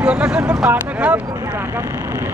หยุดแล้วขึ้นฟุตบาทนะครับ